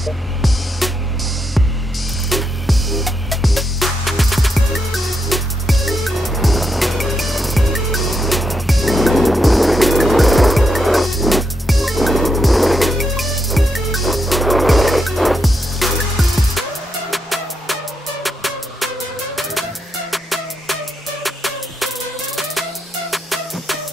Música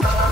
Bye.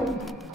life.